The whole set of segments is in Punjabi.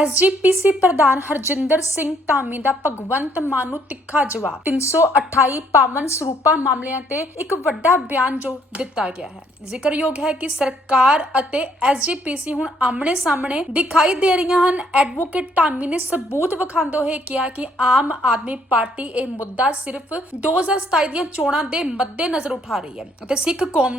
ਐਸਜੀਪੀਸੀ ਪ੍ਰਧਾਨ ਹਰਜਿੰਦਰ ਸਿੰਘ ਧਾਮੀ ਦਾ ਭਗਵੰਤ ਮਾਨ ਨੂੰ ਤਿੱਖਾ ਜਵਾਬ। 328 ਪਾਵਨ ਸਰੂਪਾ ਮਾਮਲਿਆਂ ਤੇ ਇੱਕ ਵੱਡਾ ਬਿਆਨ ਜੋ ਦਿੱਤਾ ਗਿਆ ਹੈ। ਜ਼ਿਕਰਯੋਗ ਹੈ ਕਿ ਸਰਕਾਰ ਅਤੇ ਐਸਜੀਪੀਸੀ ਹੁਣ ਆਮਣੇ ਸਾਹਮਣੇ ਦਿਖਾਈ ਦੇ ਰਹੀਆਂ ਹਨ। ਐਡਵੋਕੇਟ ਧਾਮੀ ਨੇ ਸਬੂਤ ਵਿਖਾਉਂਦੇ ਹੋਏ ਕਿਹਾ ਕਿ ਆਮ ਆਦਮੀ ਪਾਰਟੀ ਇਹ ਮੁੱਦਾ ਸਿਰਫ 2027 ਦੀਆਂ ਚੋਣਾਂ ਦੇ ਮੱਦੇਨਜ਼ਰ ਉਠਾ ਰਹੀ ਹੈ ਅਤੇ ਸਿੱਖ ਕੌਮ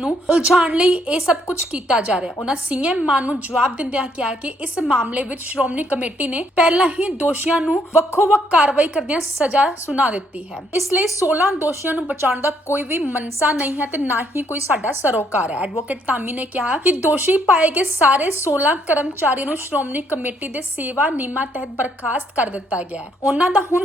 ਨੂੰ ਉਲਝਾਉਣ ਲਈ ਇਹ ਸਭ ਕੁਝ ਕੀਤਾ ਜਾ ਰਿਹਾ ਹੈ। ਉਹਨਾਂ ਸੀਐਮ ਮਾਨ ਨੂੰ ਜਵਾਬ ਦਿੰਦਿਆਂ ਕਿਹਾ ਕਿ ਇਸ ਮਾਮਲੇ ਵਿੱਚ ਸ਼੍ਰੋਮਣੀ ਕਮੇਟੀ ਨੇ ਪਹਿਲਾਂ ਹੀ ਦੋਸ਼ੀਆਂ ਨੂੰ ਵੱਖੋ-ਵੱਖ ਕਾਰਵਾਈ ਕਰਦਿਆਂ ਸਜ਼ਾ ਸੁਣਾ ਦਿੱਤੀ ਹੈ। ਇਸ ਲਈ 16 ਦੋਸ਼ੀਆਂ ਨੂੰ ਬਚਾਉਣ ਦਾ ਕੋਈ ਵੀ ਮਨਸਾ ਨਹੀਂ ਹੈ ਤੇ ਨਾ ਹੀ ਕੋਈ ਸਾਡਾ ਸਰੋਕਾਰ ਹੈ। ਐਡਵੋਕੇਟ ਧਾਮੀ ਨੇ ਕਿਹਾ ਕਿ ਦੋਸ਼ੀ ਪਾਏ ਗਏ ਸਾਰੇ 16 ਕਰਮਚਾਰੀਆਂ ਨੂੰ ਸ਼੍ਰੋਮਣੀ ਕਮੇਟੀ ਦੇ ਸੇਵਾ ਨਿਯਮਾਂ ਤਹਿਤ ਬਰਖਾਸਤ ਕਰ ਦਿੱਤਾ ਗਿਆ ਹੈ। ਉਹਨਾਂ ਦਾ ਹੁਣ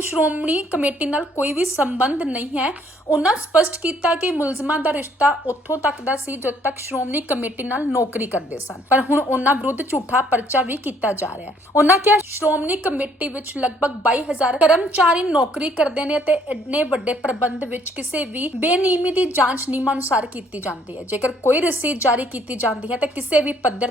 ਸ਼੍ਰੋਮਣੀ ਕਮੇਟੀ ਨਾਲ ਕੋਈ ਵੀ ਸੰਬੰਧ ਨਹੀਂ ਹੈ। ਉਹਨਾਂ ਸਪਸ਼ਟ ਕੀਤਾ ਕਿ ਮੁਲਜ਼ਮਾਂ ਦਾ ਰਿਸ਼ਤਾ ਉੱਥੋਂ ਤੱਕ ਦਾ ਸੀ ਜਦ ਤੱਕ ਸ਼੍ਰੋਮਣੀ ਕਮੇਟੀ ਨਾਲ ਨੌਕਰੀ ਕਰਦੇ ਸਨ। ਪਰ ਹੁਣ ਉਹਨਾਂ ਵਿਰੁੱਧ ਝੂਠਾ ਪਰਚਾ ਵੀ ਕੀਤਾ ਜਾ ਰਿਹਾ ਹੈ। ਉਹਨਾਂ ਕਿਹਾ ਸ਼੍ਰੋਮਣੀ ਕਮੇਟੀ ਵਿੱਚ ਲਗਭਗ 22000 ਕਰਮਚਾਰੀ ਨੌਕਰੀ ਕਰਦੇ ਨੇ ਅਤੇ ਇੰਨੇ ਵੱਡੇ ਪ੍ਰਬੰਧ ਵਿੱਚ ਕਿਸੇ ਵੀ ਬੇਨਿਯਮੀ ਦੀ ਜਾਂਚ ਨਿਯਮਾਂ ਅਨੁਸਾਰ ਕੀਤੀ ਜਾਂਦੀ ਹੈ। ਜੇਕਰ ਕੋਈ ਰਸੀਦ ਜਾਰੀ ਕੀਤੀ ਜਾਂਦੀ ਹੈ ਤਾਂ ਕਿਸੇ ਵੀ ਪੱਧਰ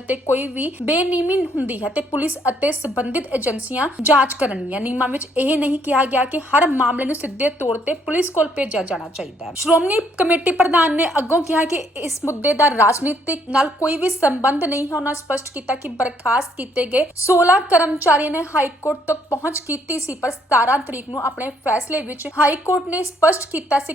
ਤੇ ਕੋਈ ਵੀ ਬੇਨਿਯਮੀ ਹੁੰਦੀ ਹੈ ਤੇ ਪੁਲਿਸ ਅਤੇ ਸੰਬੰਧਿਤ ਏਜੰਸੀਆਂ ਜਾਂਚ ਕਰਨਗੀਆਂ। ਨਿਯਮਾਂ ਵਿੱਚ ਇਹ ਨਹੀਂ ਕਿਹਾ ਗਿਆ ਕਿ ਹਰ ਮਾਮਲੇ ਨੂੰ ਸਿੱਧੇ ਤੌਰ ਤੇ ਪੁਲਿਸ ਕੋਲ ਭੇਜਿਆ ਜਾਣਾ ਚਾਹੀਦਾ ਹੈ। ਸ਼੍ਰੋਮਣੀ ਕਮੇਟੀ ਪ੍ਰਧਾਨ ਨੇ ਅੱਗੋਂ ਕਿਹਾ ਕਿ ਇਸ ਮੁੱਦੇ ਦਾ ਰਾਜਨੀਤਿਕ ਨਾਲ ਕੋਈ ਵੀ ਸੰਬੰਧ ਨਹੀਂ ਹੈ। ਉਹਨਾਂ ਸਪਸ਼ਟ ਕੀਤਾ ਕਿ ਬਰਖਾਸਤ ਕੀਤੇ ਗਏ 16 ਕਰਮਚਾਰੀਆਂ ਨੇ ਹਾਈ ਕੋਰਟ ਤੱਕ ਪਹੁੰਚ ਕੀਤੀ ਸੀ, ਪਰ 17 ਤਰੀਕ ਨੂੰ ਆਪਣੇ ਫੈਸਲੇ ਵਿੱਚ ਹਾਈ ਕੋਰਟ ਨੇ ਸਪਸ਼ਟ ਕੀਤਾ ਸੀ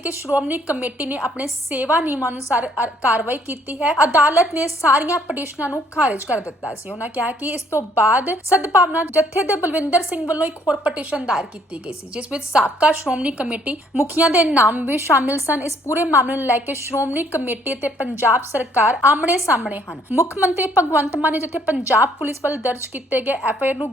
ਕਿ ਸ਼੍ਰੋਮਣੀ ਕਮੇਟੀ ਨੇ ਆਪਣੇ ਸੇਵਾ ਨਿਯਮਾਂ ਅਨੁਸਾਰ ਕਾਰਵਾਈ ਕੀਤੀ ਹੈ। ਅਦਾਲਤ ਨੇ ਸਾਰੀਆਂ ਪਟੀਸ਼ਨਾਂ ਨੂੰ ਖਾਰਜ ਕਰ ਦਿੱਤਾ ਸੀ। ਉਹਨਾਂ ਕਿਹਾ ਕਿ ਇਸ ਤੋਂ ਬਾਅਦ ਸਦਭਾਵਨਾ ਜਥੇ ਦੇ ਬਲਵਿੰਦਰ ਸਿੰਘ ਵੱਲੋਂ ਇੱਕ ਹੋਰ ਪਟੀਸ਼ਨ ਦਾਇਰ ਕੀਤੀ ਗਈ ਸੀ, ਜਿਸ ਵਿੱਚ ਸਾਬਕਾ ਸ਼੍ਰੋਮਣੀ ਕਮੇਟੀ ਮੁਖੀਆਂ ਦੇ ਨਾਮ ਵੀ ਸ਼ਾਮਿਲ ਸਨ। ਇਸ ਪੂਰੇ ਮਾਮਲੇ ਨੂੰ ਲੈ ਕੇ ਸ਼੍ਰੋਮਣੀ ਕਮੇਟੀ ਅਤੇ ਪੰਜਾਬ ਸਰਕਾਰ ਆਮਣੇ ਸਾਹਮਣੇ ਹਨ। ਮੁੱਖ ਮੰਤਰੀ ਭਗਵੰਤ ਮਾਨ ਨੇ ਜਿੱਥੇ ਪੰਜਾਬ ਪੁਲਿਸ ਵੱਲ ਦਰਜ ਕੀਤੇ ਗਏ ਐਫਆਈਆਰ ਨੂੰ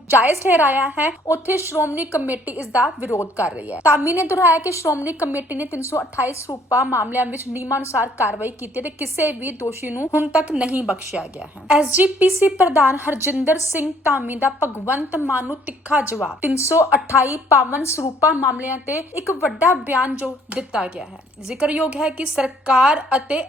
ਜਾਇਜ਼ ਠਹਿਰਾਇਆ ਹੈ, ਉੱਥੇ ਸ਼੍ਰੋਮਣੀ ਕਮੇਟੀ ਇਸ ਦਾ ਵਿਰੋਧ ਕਰ ਰਹੀ ਹੈ। ਧਾਮੀ ਨੇ ਦੁਹਰਾਇਆ ਕਿ ਸ਼੍ਰੋਮਣੀ ਕਮੇਟੀ ਨੇ 328 ਸਰੂਪਾ ਮਾਮਲਿਆਂ ਵਿੱਚ ਨਿਯਮਾਂ ਅਨੁਸਾਰ ਕਾਰਵਾਈ ਕੀਤੀ ਤੇ ਕਿਸੇ ਵੀ ਦੋਸ਼ੀ ਨੂੰ ਹੁਣ ਤੱਕ ਨਹੀਂ ਬਖਸ਼ਿਆ ਗਿਆ ਹੈ। ਐਸਜੀਪੀਸੀ ਪ੍ਰਧਾਨ ਹਰਜਿੰਦਰ ਸਿੰਘ ਧਾਮੀ ਦਾ ਭਗਵੰਤ ਮਾਨ ਨੂੰ ਤਿੱਖਾ ਜਵਾਬ 328 ਪਾਵਨ ਸਰੂਪਾ ਮਾਮਲਿਆਂ ਤੇ ਇੱਕ ਵੱਡਾ ਬਿਆਨ ਜੋ ਦਿੱਤਾ ਗਿਆ ਹੈ। ਜ਼ਿਕਰਯੋਗ ਹੈ ਕਿ ਸਰਕਾਰ ਅਤੇ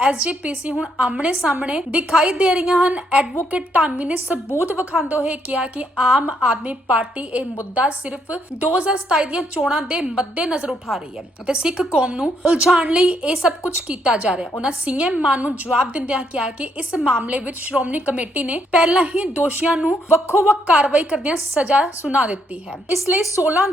ਐਸਜੀਪੀਸੀ ਹੁਣ ਆਮਣੇ ਸਾਹਮਣੇ ਦਿਖਾਈ ਦੇ ਰਹੀਆਂ ਹਨ। ਐਡਵੋਕੇਟ ਧਾਮੀ ਨੇ ਸਬੂਤ ਵਿਖਾਉਂਦੇ ਹੋਏ ਕਿਹਾ ਕਿ ਆਮ ਆਦਮੀ ਪਾਰਟੀ ਇਹ ਮੁੱਦਾ ਸਿਰਫ 2027 ਦੀਆਂ ਚੋਣਾਂ ਦੇ ਮੱਦੇਨਜ਼ਰ ਉਠਾ ਰਹੀ ਹੈ ਅਤੇ ਸਿੱਖ ਕੌਮ ਨੂੰ ਉਲਝਾਉਣ ਲਈ ਇਹ ਸਭ ਕੁਝ ਕੀਤਾ ਜਾ ਰਿਹਾ ਉਹਨਾਂ ਸੀਐਮ ਮਾਨ ਨੂੰ ਜਵਾਬ ਦਿੰਦਿਆਂ ਕਿਹਾ ਕਿ ਇਸ ਮਾਮਲੇ ਵਿੱਚ ਸ਼੍ਰੋਮਣੀ ਕਮੇਟੀ ਨੇ ਪਹਿਲਾਂ ਹੀ ਦੋਸ਼ੀਆਂ ਨੂੰ ਵੱਖੋ-ਵੱਖ ਕਾਰਵਾਈ ਕਰਦਿਆਂ ਸਜ਼ਾ ਸੁਣਾ ਦਿੱਤੀ ਹੈ। ਇਸ ਲਈ 16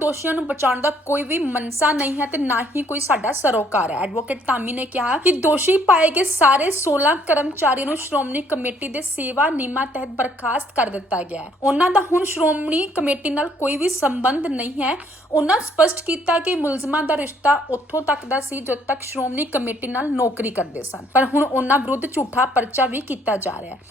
ਦੋਸ਼ੀਆਂ ਨੂੰ ਬਚਾਉਣ ਦਾ ਕੋਈ ਵੀ ਮਨਸਾ ਨਹੀਂ ਹੈ ਤੇ ਨਾ ਹੀ ਕੋਈ ਸਾਡਾ ਸਰੋਕਾਰ ਹੈ। ਐਡਵੋਕੇਟ ਧਾਮੀ ਨੇ ਕਿਹਾ ਕਿ ਦੋਸ਼ੀ ਪਾਏ ਗਏ ਸਾਰੇ 16 ਕਰਮਚਾਰੀਆਂ ਨੂੰ ਸ਼੍ਰੋਮਣੀ ਕਮੇਟੀ ਦੇ ਸੇਵਾ ਨਿਯਮਾਂ ਤਹਿਤ ਬਰਖਾਸਤ ਕਰ ਦਿੱਤਾ ਗਿਆ ਹੈ। ਉਹਨਾਂ ਦਾ ਹੁਣ ਸ਼੍ਰੋਮਣੀ ਕਮੇਟੀ ਨਾਲ ਕੋਈ ਵੀ ਸੰਬੰਧ ਨਹੀਂ ਹੈ। ਉਹਨਾਂ ਸਪਸ਼ਟ ਕੀਤਾ ਕਿ ਮੁਲਜ਼ਮਾਂ ਦਾ ਰਿਸ਼ਤਾ ਉੱਥੋਂ ਤੱਕ ਦਾ ਸੀ ਜਦ ਤੱਕ ਸ਼੍ਰੋਮਣੀ ਕਮੇਟੀ ਨਾਲ ਨੌਕਰੀ ਕਰਦੇ ਸਨ। ਪਰ ਹੁਣ ਉਹਨਾਂ ਵਿਰੁੱਧ ਝੂਠਾ ਪਰਚਾ ਵੀ ਕੀਤਾ ਜਾ ਰਿਹਾ ਹੈ।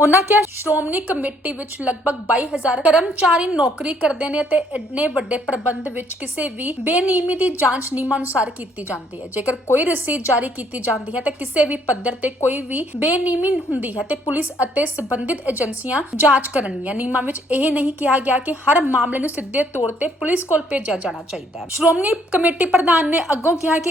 ਉਹਨਾਂ ਕਿਹਾ, ਸ਼੍ਰੋਮਣੀ ਕਮੇਟੀ ਵਿੱਚ ਲਗਭਗ 22000 ਕਰਮਚਾਰੀ ਨੌਕਰੀ ਕਰਦੇ ਨੇ ਅਤੇ ਇੰਨੇ ਵੱਡੇ ਪ੍ਰਬੰਧ ਵਿੱਚ ਕਿਸੇ ਵੀ ਬੇਨਿਯਮੀ ਦੀ ਜਾਂਚ ਨਿਯਮਾਂ ਅਨੁਸਾਰ ਕੀਤੀ ਜਾਂਦੀ ਹੈ। ਜੇਕਰ ਕੋਈ ਰਸੀਦ ਜਾਰੀ ਕੀਤੀ ਜਾਂਦੀ ਹੈ ਤਾਂ ਕਿਸੇ ਵੀ ਪੱਧਰ ਤੇ ਕੋਈ ਵੀ ਬੇਨਿਯਮੀ ਹੁੰਦੀ ਹੈ ਤੇ ਪੁਲਿਸ ਅਤੇ ਸੰਬੰਧਿਤ ਏਜੰਸੀਆਂ ਜਾਂਚ ਕਰਨਗੀਆਂ। ਨਿਯਮਾਂ ਵਿੱਚ ਇਹ ਨਹੀਂ ਕਿਹਾ ਗਿਆ ਕਿ ਹਰ ਮਾਮਲੇ ਨੂੰ ਸਿੱਧੇ ਤੌਰ ਤੇ ਪੁਲਿਸ ਕੋਲ ਭੇਜਿਆ ਜਾਣਾ ਚਾਹੀਦਾ ਹੈ। ਸ਼੍ਰੋਮਣੀ ਕਮੇਟੀ ਪ੍ਰਧਾਨ ਨੇ ਅੱਗੋਂ ਕਿਹਾ ਕਿ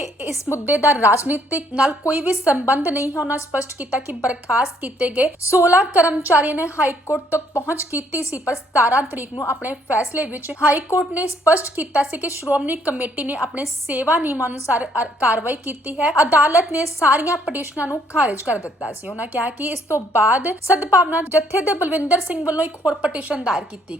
ਇਸ ਮੁੱਦੇ ਦਾ ਰਾਜਨੀਤਿਕ ਨਾਲ ਕੋਈ ਵੀ ਸੰਬੰਧ ਨਹੀਂ ਹੈ। ਉਹਨਾਂ ਸਪਸ਼ਟ ਕੀਤਾ ਕਿ ਬਰਖਾਸਤ ਕੀਤੇ ਗਏ 16 ਕਰਮਚਾਰੀਆਂ ਨੇ ਹਾਈ ਕੋਰਟ ਤੱਕ ਪਹੁੰਚ ਕੀਤੀ ਸੀ, ਪਰ 17 ਤਰੀਕ ਨੂੰ ਆਪਣੇ ਫੈਸਲੇ ਵਿੱਚ ਹਾਈ ਕੋਰਟ ਨੇ ਸਪਸ਼ਟ ਕੀਤਾ ਸੀ ਕਿ ਸ਼੍ਰੋਮਣੀ ਕਮੇਟੀ ਨੇ ਆਪਣੇ ਸੇਵਾ ਨਿਯਮਾਂ ਅਨੁਸਾਰ ਕਾਰਵਾਈ ਕੀਤੀ ਹੈ। ਅਦਾਲਤ ਨੇ ਸਾਰੀਆਂ ਪਟੀਸ਼ਨਾਂ ਨੂੰ ਖਾਰਜ ਕਰ ਦਿੱਤਾ ਸੀ। ਉਹਨਾਂ ਕਿਹਾ ਕਿ ਇਸ ਤੋਂ ਬਾਅਦ ਸਦਭਾਵਨਾ ਜਥੇ ਦੇ ਬਲਵਿੰਦਰ ਸਿੰਘ ਵੱਲੋਂ ਇੱਕ ਹੋਰ ਪਟੀਸ਼ਨ ਦਾਇਰ ਕੀਤੀ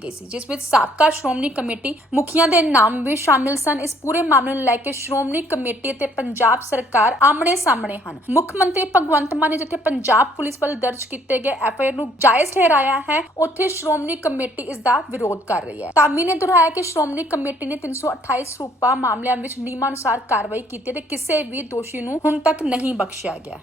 ਗਈ ਸੀ। ਜਿਸ ਵਿੱਚ ਸਾਬਕਾ ਸ਼੍ਰੋਮਣੀ ਕਮੇਟੀ ਮੁਖੀਆਂ ਦੇ ਨਾਮ ਵੀ ਸ਼ਾਮਿਲ ਸਨ। ਇਸ ਪੂਰੇ ਮਾਮਲੇ ਨੂੰ ਲੈ ਕੇ ਸ਼੍ਰੋਮਣੀ ਕਮੇਟੀ ਅਤੇ ਪੰਜਾਬ ਸਰਕਾਰ ਆਮਣੇ ਸਾਹਮਣੇ ਹਨ। ਮੁੱਖ ਮੰਤਰੀ ਭਗਵੰਤ ਮਾਨ ਨੇ ਜਿੱਥੇ ਪੰਜਾਬ ਪੁਲਿਸ ਵੱਲ ਦਰਜ ਕੀਤੇ ਗਏ ਐਫਆਈਆਰ ਨੂੰ ਜਾਇਜ਼ ਠਹਿਰਾਇਆ ਹੈ, ਉੱਥੇ ਸ਼੍ਰੋਮਣੀ ਕਮੇਟੀ ਇਸ ਦਾ ਵਿਰੋਧ ਕਰ ਰਹੀ ਹੈ। ਧਾਮੀ ਨੇ ਦੁਹਰਾਇਆ ਕਿ ਸ਼੍ਰੋਮਣੀ ਕਮੇਟੀ ਨੇ 328 ਸਰੂਪਾ ਮਾਮਲਿਆਂ ਵਿੱਚ ਨਿਯਮਾਂ ਅਨੁਸਾਰ ਕਾਰਵਾਈ ਕੀਤੀ ਤੇ ਕਿਸੇ ਵੀ ਦੋਸ਼ੀ ਨੂੰ ਹੁਣ ਤੱਕ ਨਹੀਂ ਬਖਸ਼ਿਆ ਗਿਆ ਹੈ।